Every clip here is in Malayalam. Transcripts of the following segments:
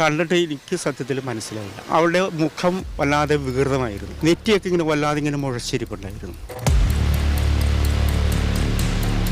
കണ്ടിട്ട് എനിക്ക് സത്യത്തിൽ മനസ്സിലായില്ല. അവളുടെ മുഖം വല്ലാതെ വികൃതമായിരുന്നു. നെറ്റിയൊക്കെ ഇങ്ങനെ വല്ലാതെ ഇങ്ങനെ മുഴച്ചിരിപ്പുണ്ടായിരുന്നു.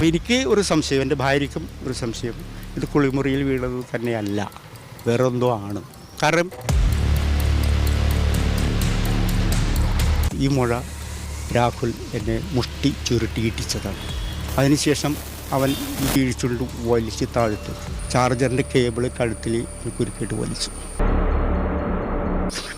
എനിക്ക് ഒരു സംശയം എന്റെ ഭാര്യയ്ക്കും ഒരു സംശയം. ഇത് കുളിമുറിയിൽ വീണത് തന്നെയല്ല വേറെന്തോ ആണ്. കാരണം ഈ മുഴ രാഹുൽ എന്നെ മുഷ്ടി ചുരുട്ടി ഇട്ടിച്ചതാണ് അതിനുശേഷം അവൻ ഈ വലിച്ച് താഴ്ത്തു. ചാർജറിന്റെ കേബിൾ കഴുത്തിൽ കുരുക്കിയിട്ട് വലിച്ചു.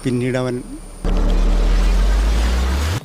പിന്നീട് അവൻ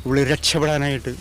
ഇവിടെ രക്ഷപ്പെടാനായിട്ട്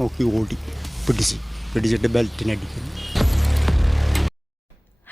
നോക്കി ഓടി. പിടിച്ച് പിടിച്ചിട്ട് ബെൽറ്റിനടിക്കുന്നു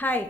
ഹായ്.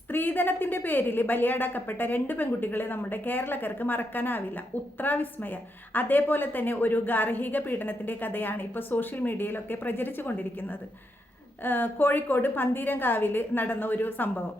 സ്ത്രീധനത്തിന്റെ പേരിൽ ബലിയാടാക്കപ്പെട്ട രണ്ട് പെൺകുട്ടികളെ നമ്മുടെ കേരളക്കാർക്ക് മറക്കാനാവില്ല. ഉത്രാവിസ്മയ അതേപോലെ തന്നെ ഒരു ഗാർഹിക പീഡനത്തിന്റെ കഥയാണ് ഇപ്പോൾ സോഷ്യൽ മീഡിയയിലൊക്കെ പ്രചരിച്ചു കൊണ്ടിരിക്കുന്നത്. കോഴിക്കോട് പന്തീരങ്കാവിൽ നടന്ന ഒരു സംഭവം.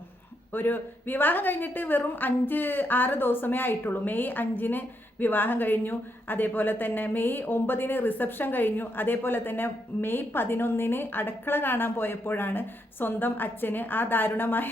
ഒരു വിവാഹം കഴിഞ്ഞിട്ട് വെറും അഞ്ച് ആറ് ദിവസമേ ആയിട്ടുള്ളൂ. മെയ് അഞ്ചിന് വിവാഹം കഴിഞ്ഞു. അതേപോലെ തന്നെ മെയ് ഒമ്പതിന് റിസപ്ഷൻ കഴിഞ്ഞു. അതേപോലെ തന്നെ മെയ് പതിനൊന്നിന് അടുക്കള കാണാൻ പോയപ്പോഴാണ് സ്വന്തം അച്ഛന് ആ ദാരുണമായ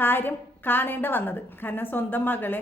കാര്യം കാണേണ്ട വന്നത്. കാരണം സ്വന്തം മകളെ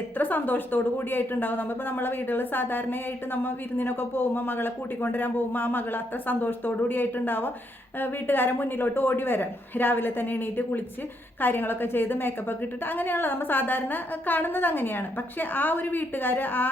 എത്ര സന്തോഷത്തോടു കൂടിയായിട്ടുണ്ടാവും. നമ്മളിപ്പോൾ നമ്മളെ വീടുകളിൽ സാധാരണയായിട്ട് നമ്മൾ വിരുന്നിനൊക്കെ പോകുമ്പോൾ മകളെ കൂട്ടിക്കൊണ്ടുവരാൻ പോകുമ്പോൾ ആ മകൾ അത്ര സന്തോഷത്തോടു കൂടിയായിട്ടുണ്ടാവും. വീട്ടുകാരൻ വീട്ടുകാരെ മുന്നിലോട്ട് ഓടി വരാം. രാവിലെ തന്നെ എണീറ്റ് കുളിച്ച് കാര്യങ്ങളൊക്കെ ചെയ്ത് മേക്കപ്പ് ഒക്കെ ഇട്ടിട്ട് അങ്ങനെയുള്ള നമ്മൾ സാധാരണ കാണുന്നത് അങ്ങനെയാണ്. പക്ഷേ ആ ഒരു വീട്ടുകാർ ആ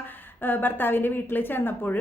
ഭർത്താവിന്റെ വീട്ടിൽ ചെന്നപ്പോൾ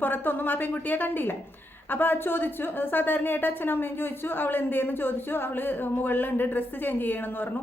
പുറത്തൊന്നും ആ പെൺകുട്ടിയെ കണ്ടില്ല. അപ്പോൾ ചോദിച്ചു സാധാരണയായിട്ട് അച്ഛനും അമ്മയും ചോദിച്ചു അവൾ എന്തേന്ന് ചോദിച്ചു അവൾ മുകളിലുണ്ട് ഡ്രസ്സ് ചേഞ്ച് ചെയ്യണമെന്ന് പറഞ്ഞു.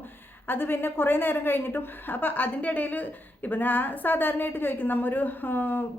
അത് പിന്നെ കുറേ നേരം കഴിഞ്ഞിട്ടും അപ്പം അതിന്റെ ഇടയിൽ ഇപ്പം ഞാൻ സാധാരണയായിട്ട് ചോദിക്കും നമ്മൊരു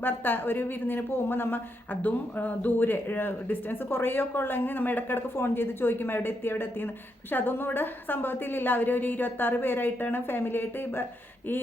ഭർത്താ ഒരു വിരുന്നിന് പോകുമ്പോൾ നമ്മൾ അതും ദൂരെ ഡിസ്റ്റൻസ് കുറേയൊക്കെ ഉള്ളെങ്കിൽ നമ്മൾ ഇടയ്ക്കിടയ്ക്ക് ഫോൺ ചെയ്ത് ചോദിക്കും എവിടെ എത്തി എവിടെ എത്തിയെന്ന് പക്ഷെ അതൊന്നും ഇവിടെ സംഭവത്തിലില്ല അവർ ഒരു ഇരുപത്താറ് പേരായിട്ടാണ് ഫാമിലിയായിട്ട് ഈ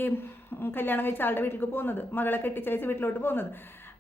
കല്യാണം കഴിച്ച ആളുടെ വീട്ടിലേക്ക് പോകുന്നത്. മകളെ കെട്ടിച്ചയച്ച് വീട്ടിലോട്ട് പോകുന്നത്.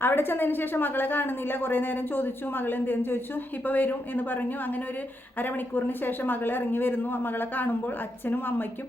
അവിടെ ചെന്നതിന് ശേഷം മകളെ കാണുന്നില്ല. കുറേ നേരം ചോദിച്ചു മകൾ എന്തെന്ന് ചോദിച്ചു? ഇപ്പോൾ വരും എന്ന് പറഞ്ഞു. അങ്ങനെ ഒരു അരമണിക്കൂറിന് ശേഷം മകൾ ഇറങ്ങി വരുന്നു. മകളെ കാണുമ്പോൾ അച്ഛനും അമ്മയ്ക്കും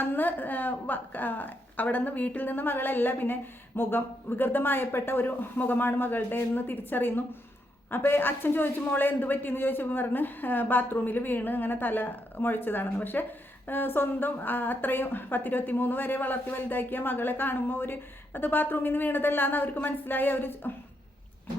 അന്ന് അവിടെ നിന്ന് വീട്ടിൽ നിന്ന് മകളല്ല പിന്നെ മുഖം വികൃതമായപ്പെട്ട ഒരു മുഖമാണ് മകളുടെ എന്ന് തിരിച്ചറിയുന്നു. അപ്പോൾ അച്ഛൻ ചോദിച്ചു മോളെ എന്ത് പറ്റിയെന്ന്? ചോദിച്ചപ്പോൾ പറഞ്ഞ് ബാത്റൂമിൽ വീണ് അങ്ങനെ തല മുഴച്ചതാണെന്ന്. പക്ഷേ സ്വന്തം അത്രയും പത്തിരുപത്തി മൂന്ന് വരെ വളർത്തി വലുതാക്കിയ മകളെ കാണുമ്പോൾ ഒരു അത് ബാത്റൂമിൽ നിന്ന് വീണതല്ല എന്ന് അവർക്ക് മനസ്സിലായി. അവർ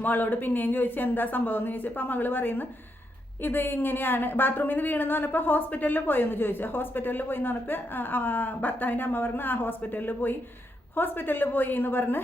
മോളോട് പിന്നെയും ചോദിച്ചു എന്താ സംഭവം എന്ന് ചോദിച്ചപ്പോൾ ആ മകൾ പറയുന്നു ഇത് ഇങ്ങനെയാണ്. ബാത്റൂമിൽ നിന്ന് വീണെന്ന് പറഞ്ഞപ്പോൾ ഹോസ്പിറ്റലിൽ പോയെന്ന് ചോദിച്ചു. ഹോസ്പിറ്റലിൽ പോയി എന്ന് പറഞ്ഞപ്പോൾ ഭർത്താവിന്റെ അമ്മ പറഞ്ഞ് ആ ഹോസ്പിറ്റലിൽ പോയി. ഹോസ്പിറ്റലിൽ പോയി എന്ന് പറഞ്ഞ്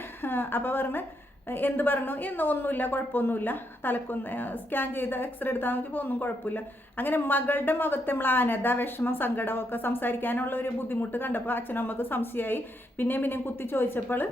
അപ്പോൾ പറഞ്ഞ് എന്ത് പറഞ്ഞു? ഇന്ന് ഒന്നുമില്ല കുഴപ്പമൊന്നുമില്ല. തലക്കൊന്ന് സ്കാൻ ചെയ്ത് എക്സ്റേ എടുത്താൽ നോക്കിയപ്പോൾ ഒന്നും കുഴപ്പമില്ല. അങ്ങനെ മകളുടെ മുഖത്തെ മ്ലാനത വിഷമം സങ്കടമൊക്കെ സംസാരിക്കാനുള്ള ഒരു ബുദ്ധിമുട്ട് കണ്ടപ്പോൾ അച്ഛനമ്മക്ക് സംശയമായി. പിന്നെയും പിന്നെയും കുത്തി ചോദിച്ചപ്പോൾ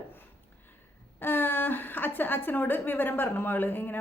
അച്ഛ അച്ഛനോട് വിവരം പറഞ്ഞു മകൾ ഇങ്ങനെ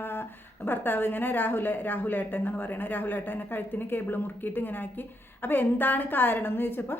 ഭർത്താവ് ഇങ്ങനെ രാഹുല രാഹുലേട്ടൻ എന്നാണ് പറയുന്നത്. രാഹുലേട്ടൻ എന്നെ കഴുത്തിന് കേബിൾ മുറുക്കിയിട്ട് ഇങ്ങനെ ആക്കി. അപ്പോൾ എന്താണ് കാരണം എന്ന് ചോദിച്ചപ്പോൾ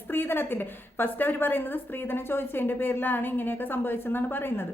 സ്ത്രീധനത്തിന്റെ. ഫസ്റ്റ് അവർ പറയുന്നത് സ്ത്രീധനം ചോദിച്ചതിന്റെ പേരിലാണ് ഇങ്ങനെയൊക്കെ സംഭവിച്ചതെന്നാണ് പറയുന്നത്.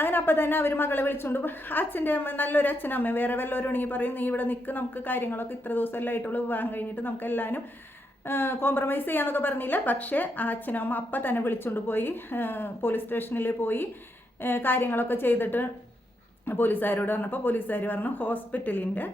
അങ്ങനെ അപ്പം തന്നെ അവർ മകളെ വിളിച്ചുകൊണ്ട് അച്ഛന്റെ അമ്മ നല്ലൊരു അച്ഛനമ്മ വേറെ വല്ലവരുണ്ടെങ്കിൽ പറയും നീ ഇവിടെ നിൽക്ക് നമുക്ക് കാര്യങ്ങളൊക്കെ ഇത്ര ദിവസമല്ലേ ആയിട്ടുള്ളൂ വിവാഹം കഴിഞ്ഞിട്ട് നമുക്ക് എല്ലാവരും കോംപ്രമൈസ് ചെയ്യാന്നൊക്കെ പറഞ്ഞില്ല. പക്ഷേ ആ അച്ഛനമ്മ അപ്പം തന്നെ വിളിച്ചുകൊണ്ട് പോയി പോലീസ് സ്റ്റേഷനിൽ പോയി കാര്യങ്ങളൊക്കെ ചെയ്തിട്ട് പോലീസുകാരോട് പറഞ്ഞപ്പോൾ പോലീസുകാർ പറഞ്ഞു ഹോസ്പിറ്റലിന്റെ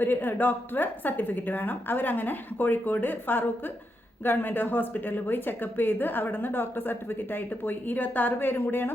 ഒരു ഡോക്ടർ സർട്ടിഫിക്കറ്റ് വേണം. അവരങ്ങനെ കോഴിക്കോട് ഫാറൂഖ് ഗവൺമെന്റ് ഹോസ്പിറ്റലിൽ പോയി ചെക്കപ്പ് ചെയ്ത് അവിടെ നിന്ന് ഡോക്ടർ സർട്ടിഫിക്കറ്റ് ആയിട്ട് പോയി. ഇരുപത്താറ് പേരും കൂടിയാണ്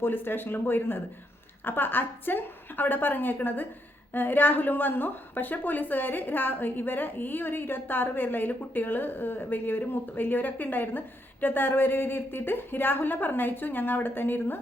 പോലീസ് സ്റ്റേഷനിലും പോയിരുന്നത്. അപ്പോൾ അച്ഛൻ അവിടെ പറഞ്ഞേക്കണത് രാഹുലും വന്നു. പക്ഷെ പോലീസുകാർ രാ ഇവരെ ഈ ഒരു ഇരുപത്താറ് പേരിൽ അതിൽ കുട്ടികൾ വലിയവർ മൂത്ത് വലിയവരൊക്കെ ഉണ്ടായിരുന്നു. ഇരുപത്താറ് പേര് ഇരുത്തിയിട്ട് രാഹുലിനെ പറഞ്ഞയച്ചു. ഞങ്ങൾ അവിടെ തന്നെ ഇരുന്ന്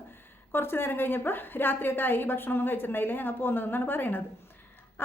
കുറച്ച് നേരം കഴിഞ്ഞപ്പോൾ രാത്രിയൊക്കെ ആയി ഭക്ഷണമൊന്നും കഴിച്ചിട്ടുണ്ടായില്ല ഞങ്ങൾ പോകുന്നതെന്നാണ് പറയണത്.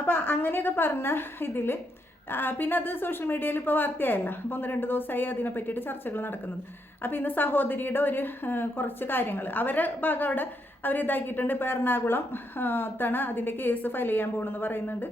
അപ്പോൾ അങ്ങനെയൊക്കെ പറഞ്ഞ ഇതിൽ പിന്നെ അത് സോഷ്യൽ മീഡിയയിൽ ഇപ്പോൾ വാർത്തയായല്ല. അപ്പോൾ ഒന്ന് രണ്ട് ദിവസമായി അതിനെ പറ്റിയിട്ട് ചർച്ചകൾ നടക്കുന്നത്. അപ്പോൾ ഇന്ന് സഹോദരിയുടെ ഒരു കുറച്ച് കാര്യങ്ങൾ അവരെ ഭാഗം അവിടെ അവർ ഇതാക്കിയിട്ടുണ്ട്. ഇപ്പോൾ എറണാകുളം ത്താണ് അതിന്റെ കേസ് ഫയൽ ചെയ്യാൻ പോകണമെന്ന് പറയുന്നുണ്ട്.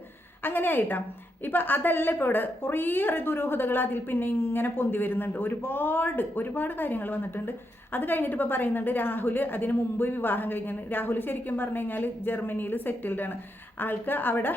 അങ്ങനെ ആയിട്ടാ ഇപ്പം അതല്ല ഇപ്പോൾ ഇവിടെ. കുറേയേറെ ദുരൂഹതകൾ അതിൽ പിന്നെ ഇങ്ങനെ പൊന്തി വരുന്നുണ്ട്. ഒരുപാട് ഒരുപാട് കാര്യങ്ങൾ വന്നിട്ടുണ്ട്. അത് കഴിഞ്ഞിട്ട് ഇപ്പോൾ പറയുന്നുണ്ട് രാഹുൽ അതിന് മുമ്പ് വിവാഹം കഴിഞ്ഞാണ്. രാഹുൽ ശരിക്കും പറഞ്ഞു കഴിഞ്ഞാൽ ജർമ്മനിയിൽ സെറ്റിൽഡ് ആണ്. ആൾക്ക് അവിടെ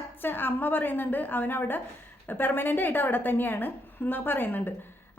അച്ഛൻ അമ്മ പറയുന്നുണ്ട് അവൻ അവിടെ പെർമനന്റ് ആയിട്ട് അവിടെ തന്നെയാണ് എന്ന് പറയുന്നുണ്ട്.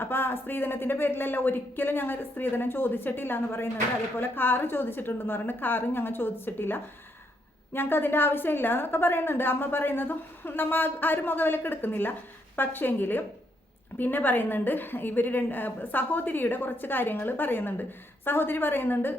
അപ്പോൾ ആ സ്ത്രീധനത്തിന്റെ പേരിലല്ല ഒരിക്കലും ഞങ്ങൾ സ്ത്രീധനം ചോദിച്ചിട്ടില്ല എന്ന് പറയുന്നുണ്ട്. അതേപോലെ കാറ് ചോദിച്ചിട്ടുണ്ടെന്ന് പറയുന്നത് കാറും ഞങ്ങൾ ചോദിച്ചിട്ടില്ല. ഞങ്ങൾക്ക് അതിന്റെ ആവശ്യമില്ല എന്നൊക്കെ പറയുന്നുണ്ട്. അമ്മ പറയുന്നതും നമ്മൾ ആരും മുഖവിലക്ക് എടുക്കുന്നില്ല. പക്ഷേങ്കിൽ പിന്നെ പറയുന്നുണ്ട് ഇവർ രണ്ട് സഹോദരിയുടെ കുറച്ച് കാര്യങ്ങൾ പറയുന്നുണ്ട്. സഹോദരി പറയുന്നുണ്ട്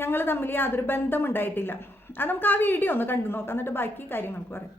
ഞങ്ങൾ തമ്മിൽ യാതൊരു ബന്ധമുണ്ടായിട്ടില്ല. അത് നമുക്ക് ആ വീഡിയോ ഒന്ന് കണ്ടു നോക്കാം. എന്നിട്ട് ബാക്കി കാര്യങ്ങൾക്ക് പറയാം.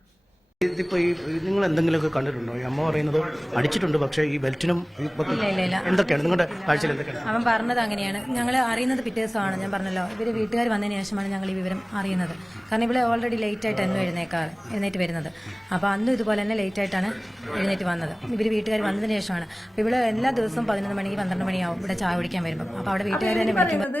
ഇതിപ്പോ ഈ നിങ്ങൾ എന്തെങ്കിലുമൊക്കെ കണ്ടിട്ടുണ്ടോ? ഈ അമ്മ പറയുന്നത് അടിച്ചിട്ടുണ്ട് പക്ഷേ ഈ ബെൽറ്റിനും ഈ ഇല്ല ഇല്ല ഇല്ല. എന്തൊക്കെയാണ്? നിങ്ങളുടെ കാഴ്ചയിൽ എന്തൊക്കെയാണ്? അവൻ പറഞ്ഞത് അങ്ങനെയാണ്. ഞങ്ങൾ അറിയുന്നത് പിറ്റേ ദിവസമാണ്. ഞാൻ പറഞ്ഞല്ലോ ഇവർ വീട്ടുകാർ വന്നതിന് ശേഷമാണ് ഞങ്ങൾ ഈ വിവരം അറിയുന്നത്. കാരണം ഇവിടെ ഓൾറെഡി ലേറ്റ് ആയിട്ട് എന്നും എഴുന്നേക്കാറ് എഴുന്നേറ്റ് വരുന്നത്. അപ്പോൾ അന്നും ഇതുപോലെ തന്നെ ലേറ്റ് ആയിട്ടാണ് എഴുന്നേറ്റ് വന്നത്. ഇവർ വീട്ടുകാർ വന്നതിന് ശേഷമാണ്. അപ്പോൾ ഇവിടെ എല്ലാ ദിവസവും പതിനൊന്ന് മണിക്ക് പന്ത്രണ്ട് മണിയാവും ഇവിടെ ചായ കുടിക്കാൻ വരുമ്പോൾ അപ്പോൾ അവിടെ വീട്ടുകാർ തന്നെ ഇവർ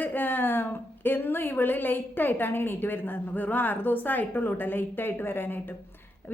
ആഹ്, എന്നും ഇവൾ ലേറ്റ് ആയിട്ടാണ് എണീറ്റ് വരുന്നത്. വെറും ആറ് ദിവസം ആയിട്ടുള്ളൂ കേട്ടോ ലേറ്റ് ആയിട്ട് വരാനായിട്ട്.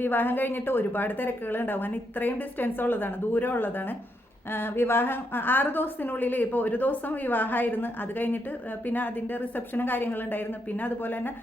വിവാഹം കഴിഞ്ഞിട്ട് ഒരുപാട് തിരക്കുകൾ ഉണ്ടാവും കാരണം ഇത്രയും ഡിസ്റ്റൻസ് ഉള്ളതാണ് ദൂരം ഉള്ളതാണ്. വിവാഹം ആറ് ദിവസത്തിനുള്ളിൽ ഇപ്പോൾ ഒരു ദിവസം വിവാഹമായിരുന്നു. അത് കഴിഞ്ഞിട്ട് പിന്നെ അതിന്റെ റിസപ്ഷനും കാര്യങ്ങളുണ്ടായിരുന്നു പിന്നെ അതുപോലെ തന്നെ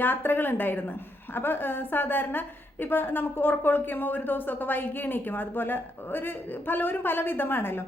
യാത്രകളുണ്ടായിരുന്നു അപ്പോൾ സാധാരണ ഇപ്പോൾ നമുക്ക് ഉറക്കൊളിക്കുമ്പോൾ ഒരു ദിവസമൊക്കെ വൈകി എണീക്കും. അതുപോലെ ഒരു പലവരും പല വിധമാണല്ലോ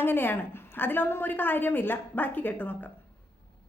അങ്ങനെയാണ്. അതിലൊന്നും ഒരു കാര്യമില്ല. ബാക്കി കേട്ട് നോക്കാം.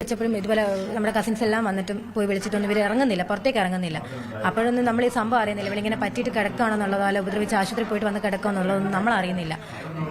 വിളിച്ചപ്പോഴും ഇതുപോലെ നമ്മുടെ കസിൻസ് എല്ലാം വന്നിട്ടും പോയി വിളിച്ചിട്ടൊന്നും ഇവർ ഇറങ്ങുന്നില്ല പുറത്തേക്ക് ഇറങ്ങുന്നില്ല. അപ്പോഴൊന്നും നമ്മൾ ഈ സംഭവം അറിയുന്നില്ല. ഇവളിങ്ങനെ പറ്റിയിട്ട് കിടക്കുകയാണെന്നുള്ളതോ അല്ല ഉപദ്രവിച്ച് ആശുപത്രി പോയിട്ട് വന്ന് കിടക്കുകയെന്നുള്ളതൊന്നും നമ്മൾ അറിയുന്നില്ല.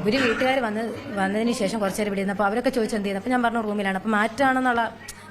ഒരു വീട്ടുകാർ വന്ന് വന്നതിന് ശേഷം കുറച്ച് നേരം ഇവിടെ ഇരുന്നപ്പോൾ അവരൊക്കെ ചോദിച്ചു എന്ത് ചെയ്യുന്നത് അപ്പോൾ ഞാൻ പറഞ്ഞു റൂമിലാണ്. അപ്പോൾ മാറ്റാണെന്നുള്ള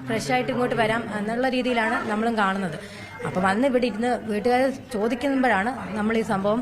ഫ്രഷ് ആയിട്ട് ഇങ്ങോട്ട് വരാം എന്നുള്ള രീതിയിലാണ് നമ്മളും കാണുന്നത്. അപ്പോൾ വന്ന് ഇവിടെ ഇരുന്ന് വീട്ടുകാർ ചോദിക്കുമ്പോഴാണ് നമ്മൾ ഈ സംഭവം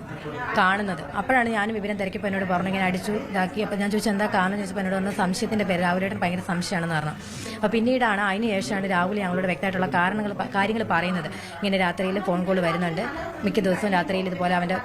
കാണുന്നത്. അപ്പോഴാണ് ഞാനും വിവരം തിരക്കിപ്പോ എന്നോട് പറഞ്ഞു ഇങ്ങനെ അടിച്ചു ഇതാക്കി. അപ്പോൾ ഞാൻ ചോദിച്ചു എന്താ കാരണം? ചോദിച്ചപ്പോൾ എന്നോട് പറഞ്ഞ സംശയത്തിന്റെ പേര് രാഹുലേട്ടൻ ഭയങ്കര സംശയമാണെന്ന് പറഞ്ഞു. അപ്പോൾ പിന്നീടാണ് അതിന് ശേഷമാണ് രാഹുൽ ഞങ്ങളോട് വ്യക്തമായിട്ടുള്ള കാരണങ്ങൾ കാര്യങ്ങൾ പറയുന്നത്. ഇങ്ങനെ രാത്രിയിൽ ഫോൺ കോൾ വരുന്നുണ്ട്. മിക്ക ദിവസവും രാത്രിയിൽ ഇതുപോലെ അവന്റെ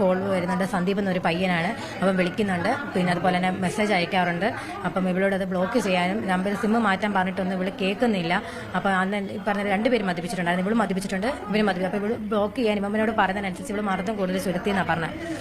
കോൾ വരുന്നുണ്ട്. സന്ദീപ് എന്നൊരു പയ്യനാണ്. അപ്പം വിളിക്കുന്നുണ്ട്. പിന്നെ അതുപോലെ തന്നെ മെസ്സേജ് അയക്കാറുണ്ട്. അപ്പം ഇവളോട് അത് ബ്ലോക്ക് ചെയ്യാനും നമ്പർ സിമ്മ് മാറ്റാൻ പറഞ്ഞിട്ടൊന്നും ഇവൾ കേൾക്കുന്നില്ല. അപ്പം അന്ന് പറഞ്ഞ രണ്ടുപേരും മദ്യപിച്ചിട്ടുണ്ടായിരുന്നു. ഇവൾ മദ്യപിച്ചിട്ടുണ്ട്. ഇവരും മദ്യപിച്ചു അപ്പം ഇവൾ ബ്ലോക്ക് ചെയ്യാൻ ഇവനോട് പറയുന്നതിനനുസരിച്ച് ഇവൾ മർദ്ദം കൂടുതൽ ചുരുത്തി എന്നാണ് പറഞ്ഞത്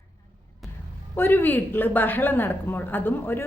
ഒരു വീട്ടിൽ ബഹളം നടക്കുമ്പോൾ അതും ഒരു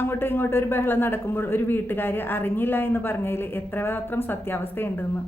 അങ്ങോട്ടും ഇങ്ങോട്ടും ഒരു ബഹളം നടക്കുമ്പോൾ ഒരു വീട്ടുകാർ അറിഞ്ഞില്ല എന്ന് പറഞ്ഞതിൽ എത്രമാത്രം സത്യാവസ്ഥയുണ്ടെന്ന്?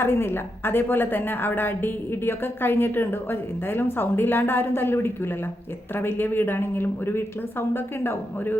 അറിയുന്നില്ല. അതേപോലെ തന്നെ അവിടെ അടി ഇടിയൊക്കെ കഴിഞ്ഞിട്ടുണ്ട്. എന്തായാലും സൗണ്ട് ഇല്ലാണ്ട് ആരും തല്ലു പിടിക്കൂലല്ലോ. എത്ര വലിയ വീടാണെങ്കിലും ഒരു വീട്ടിൽ സൗണ്ടൊക്കെ ഉണ്ടാവും. ഒരു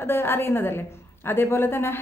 അത് അറിയുന്നതല്ലേ. അതേപോലെ തന്നെ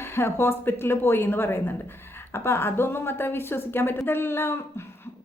ഹോസ്പിറ്റലിൽ പോയി എന്ന് പറയുന്നുണ്ട്. അപ്പോൾ അതൊന്നും അത്ര വിശ്വസിക്കാൻ പറ്റും ഇതെല്ലാം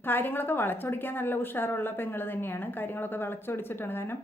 കാര്യങ്ങളൊക്കെ വളച്ചൊടിക്കാൻ നല്ല ഉഷാറുള്ള പെങ്ങൾ തന്നെയാണ്. കാര്യങ്ങളൊക്കെ വളച്ചൊടിച്ചിട്ടാണ്. കാരണം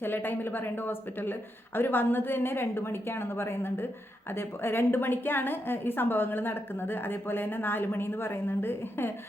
ചില ടൈമിൽ പറയേണ്ട ഹോസ്പിറ്റലിൽ അവർ വന്നത് തന്നെ രണ്ട് മണിക്കാണെന്ന് പറയുന്നുണ്ട്. അതേപോലെ രണ്ട് മണിക്കാണ് ഈ സംഭവങ്ങൾ നടക്കുന്നത്. അതേപോലെ തന്നെ നാല് മണി എന്ന് പറയുന്നുണ്ട്.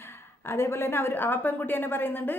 അതേപോലെ തന്നെ അവർ ആ പെൺകുട്ടി തന്നെ പറയുന്നുണ്ട്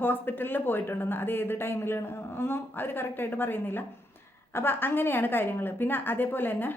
ഹോസ്പിറ്റലിൽ പോയിട്ടുണ്ടെന്ന്. അത് ഏത് ടൈമിലാണ് ഒന്നും അവർ കറക്റ്റായിട്ട് പറയുന്നില്ല. അപ്പോൾ അങ്ങനെയാണ് കാര്യങ്ങൾ. പിന്നെ അതേപോലെ തന്നെ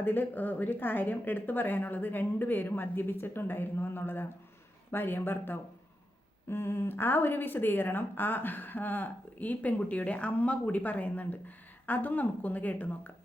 അതിൽ ഒരു കാര്യം എടുത്തു പറയാനുള്ളത് രണ്ടുപേരും മദ്യപിച്ചിട്ടുണ്ടായിരുന്നു എന്നുള്ളതാണ്. ഭാര്യയും ഭർത്താവും. ആ ഒരു വിശദീകരണം ആ ഈ പെൺകുട്ടിയുടെ അമ്മ കൂടി പറയുന്നുണ്ട്. അതും നമുക്കൊന്ന് കേട്ടു നോക്കാം.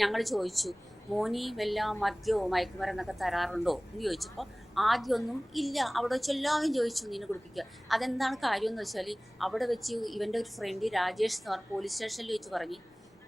ഞങ്ങൾ ചോദിച്ചു മോനി വല്ല മദ്യമോ മയക്കുമരുന്നൊക്കെ തരാറുണ്ടോ? എന്ന് ചോദിച്ചപ്പോൾ ആദ്യമൊന്നും ഇല്ല. അവിടെ വെച്ച് എല്ലാവരും ചോദിച്ചു നിന്നെ കുടിപ്പിക്കുക. അതെന്താണ് കാര്യം എന്ന് വെച്ചാൽ അവിടെ വെച്ച് ഇവന്റെ ഒരു ഫ്രണ്ട് രാജേഷ് എന്ന് പറഞ്ഞ പോലീസ് സ്റ്റേഷനിൽ വെച്ച് പറഞ്ഞ്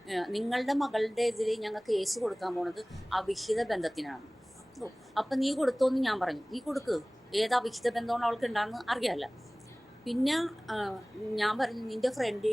"ഏഹ്, നിങ്ങളുടെ മകളുടെ എതിരെ ഞങ്ങൾ കേസ് കൊടുക്കാൻ പോണത് അവിഹിത ബന്ധത്തിനാണ്. അപ്പം നീ കൊടുത്തോന്ന് ഞാൻ പറഞ്ഞു. നീ കൊടുക്ക്. ഏത് അവിഹിത ബന്ധമാണ് അവൾക്ക് ഉണ്ടാകുന്ന അറിയാമല്ല പിന്നെ ഞാൻ പറഞ്ഞു നിന്റെ ഫ്രണ്ട്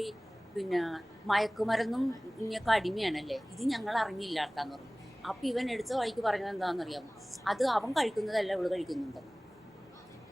പിന്നെ മയക്കുമരുന്നും ഇങ്ങനെയൊക്കെ അടിമയാണല്ലേ? ഇത് ഞങ്ങൾ അറിഞ്ഞില്ല ആർക്കാന്ന് പറഞ്ഞു. അപ്പം ഇവൻ എടുത്ത വഴിക്ക് പറഞ്ഞത് എന്താണെന്നറിയാമോ അത് അവൻ കഴിക്കുന്നതല്ല അവൾ കഴിക്കുന്നുണ്ട്.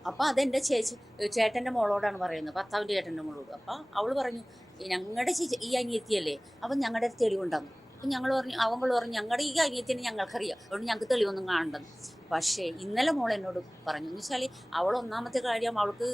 അപ്പം അതെന്റെ ചേച്ചി ചേട്ടന്റെ മോളോടാണ് പറയുന്നത് ഭർത്താവിന്റെ ചേട്ടന്റെ മോളോട്. അപ്പം അവൾ പറഞ്ഞു ഞങ്ങളുടെ ചേച്ചി ഈ അനിയത്തിയല്ലേ? അപ്പം ഞങ്ങളുടെ ഒരു തെളിവുണ്ടാകും അപ്പം ഞങ്ങൾ പറഞ്ഞു അവങ്ങൾ പറഞ്ഞു ഞങ്ങളുടെ ഈ കാര്യത്തിന് ഞങ്ങൾക്കറിയാം. അതുകൊണ്ട് ഞങ്ങൾക്ക് തെളിവൊന്നും കാണണ്ടെന്ന്. പക്ഷേ ഇന്നലെ മോൾ എന്നോട് പറഞ്ഞു എന്ന് വെച്ചാൽ അവൾ ഒന്നാമത്തെ കാര്യം അവൾക്ക്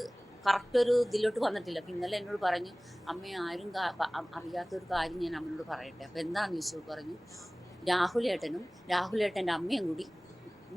കറക്റ്റ് ഒരു ഇതിലോട്ട് വന്നിട്ടില്ല. അപ്പം ഇന്നലെ എന്നോട് പറഞ്ഞു അമ്മ ആരും അറിയാത്തൊരു കാര്യം ഞാൻ അമ്മയോട് പറയട്ടെ. അപ്പം എന്താണെന്ന് ചോദിച്ചു പറഞ്ഞു രാഹുലേട്ടനും രാഹുലേട്ടന്റെ അമ്മയും കൂടി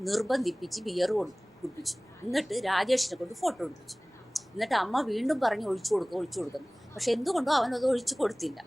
നിർബന്ധിപ്പിച്ച് ബിയർ കൊടു കുടിപ്പിച്ചു. എന്നിട്ട് രാജേഷിനെ കൊണ്ട് ഫോട്ടോ എടുപ്പിച്ചു. എന്നിട്ട് അമ്മ വീണ്ടും പറഞ്ഞ് ഒഴിച്ചു കൊടുക്കുക ഒഴിച്ചു കൊടുക്കുന്നു. പക്ഷെ എന്തുകൊണ്ടോ അവനത് ഒഴിച്ചു കൊടുത്തില്ല.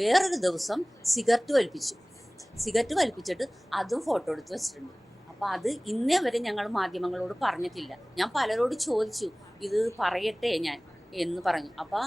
വേറൊരു ദിവസം സിഗരറ്റ് വലിപ്പിച്ചു. സിഗരറ്റ് വലിപ്പിച്ചിട്ട് അതും ഫോട്ടോ എടുത്ത് വെച്ചിട്ടുണ്ട്. അപ്പോൾ അത് ഇന്നേ വരെ ഞങ്ങൾ മാധ്യമങ്ങളോട് പറഞ്ഞിട്ടില്ല. ഞാൻ പലരോട് ചോദിച്ചു ഇത് പറയട്ടെ ഞാൻ എന്ന് പറഞ്ഞു. അപ്പോൾ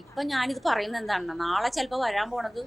ഇപ്പം ഞാനിത് പറയുന്നത് എന്താണ്? നാളെ ചിലപ്പോൾ വരാൻ പോണത്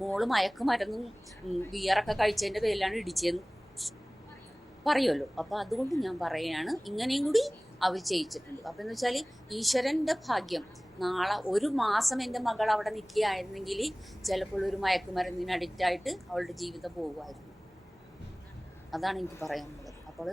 മോൾ മയക്കുമരുന്നും മരുന്നും ബിയറൊക്കെ കഴിച്ചതിന്റെ പേരിലാണ് ഇടിച്ചതെന്ന് പറയുമല്ലോ. അപ്പോൾ അതുകൊണ്ട് ഞാൻ പറയുകയാണ് ഇങ്ങനെയും കൂടി അവർ ചെയ്യിച്ചിട്ടുണ്ട്. അപ്പം എന്ന് വെച്ചാൽ ഈശ്വരന്റെ ഭാഗ്യം നാളെ ഒരു മാസം എന്റെ മകൾ അവിടെ നിൽക്കുകയായിരുന്നെങ്കിൽ ചിലപ്പോൾ ഒരു മയക്കുമരുന്നിന് അഡിക്റ്റ് ആയിട്ട് അവളുടെ ജീവിതം പോകുമായിരുന്നു. അതാണ് എനിക്ക് പറയാനുള്ളത്. അപ്പോൾ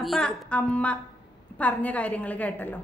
അപ്പൊ അമ്മ പറഞ്ഞ കാര്യങ്ങൾ കേട്ടല്ലോ.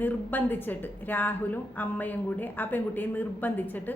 നിർബന്ധിച്ചിട്ട് രാഹുലും അമ്മയും കൂടി ആ പെൺകുട്ടിയെ നിർബന്ധിച്ചിട്ട്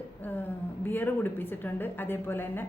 ബിയർ കുടിപ്പിച്ചിട്ടുണ്ട്. അതേപോലെ തന്നെ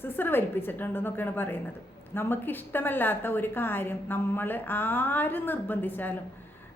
സിസർ വലിപ്പിച്ചിട്ടുണ്ട് എന്നൊക്കെയാണ് പറയുന്നത്. നമുക്കിഷ്ടമല്ലാത്ത ഒരു കാര്യം നമ്മൾ ആര് നിർബന്ധിച്ചാലും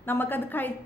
നമുക്കത്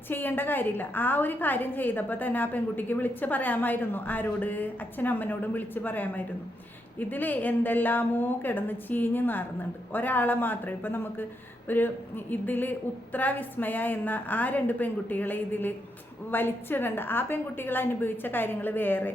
ചെയ്യേണ്ട കാര്യമില്ല. ആ ഒരു കാര്യം ചെയ്തപ്പോൾ തന്നെ ആ പെൺകുട്ടിക്ക് വിളിച്ച് പറയാമായിരുന്നു. ആരോട്? അച്ഛനമ്മനോടും വിളിച്ച് പറയാമായിരുന്നു. ഇതിൽ എന്തെല്ലാമോ കിടന്ന് ചീഞ്ഞ് നാറുന്നുണ്ട്. ഒരാളെ മാത്രം. ഇപ്പം നമുക്ക് ഒരു ഇതിൽ ഉത്ര വിസ്മയ എന്ന ആ രണ്ട് പെൺകുട്ടികളെ ഇതിൽ വലിച്ചിടേണ്ട. ആ പെൺകുട്ടികൾ അനുഭവിച്ച കാര്യങ്ങൾ വേറെ.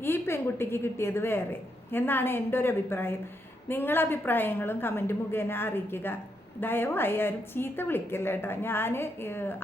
ഈ പെൺകുട്ടിക്ക് കിട്ടിയത് വേറെ. എന്നാണ് എന്റെ ഒരു അഭിപ്രായം. നിങ്ങളഭിപ്രായങ്ങളും കമന്റ് മുഖേന അറിയിക്കുക. ദയവായി ആരും ചീത്ത വിളിക്കല്ല കേട്ടോ ഞാൻ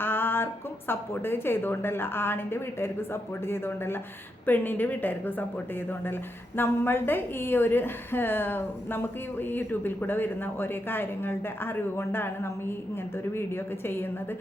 ആർക്കും സപ്പോർട്ട് ചെയ്തുകൊണ്ടല്ല ആണിന്റെ വീട്ടുകാർക്കും സപ്പോർട്ട് ചെയ്തുകൊണ്ടല്ല പെണ്ണിന്റെ വീട്ടുകാർക്കും സപ്പോർട്ട് ചെയ്തുകൊണ്ടല്ല നമ്മളുടെ ഈ ഒരു നമുക്ക് ഈ യൂട്യൂബിൽ കൂടെ വരുന്ന ഓരോ കാര്യങ്ങളുടെ അറിവ് കൊണ്ടാണ് നമ്മൾ ഈ ഇങ്ങനത്തെ ഒരു വീഡിയോ ഒക്കെ ചെയ്യുന്നത്.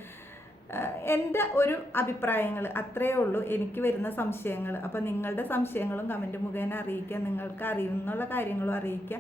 എന്റെ ഒരു അഭിപ്രായങ്ങൾ അത്രയേ ഉള്ളൂ. എനിക്ക് വരുന്ന സംശയങ്ങൾ അപ്പോൾ നിങ്ങളുടെ സംശയങ്ങളും കമന്റ് മുഖേന അറിയിക്കുക. നിങ്ങൾക്ക് അറിയുന്നുള്ള കാര്യങ്ങളും അറിയിക്കുക.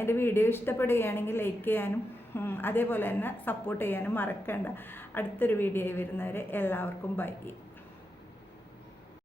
എന്റെ വീഡിയോ ഇഷ്ടപ്പെടുകയാണെങ്കിൽ ലൈക്ക് ചെയ്യാനും അതേപോലെ തന്നെ സപ്പോർട്ട് ചെയ്യാനും മറക്കണ്ട. അടുത്തൊരു വീഡിയോയിൽ വരുന്നവരെ എല്ലാവർക്കും ബൈ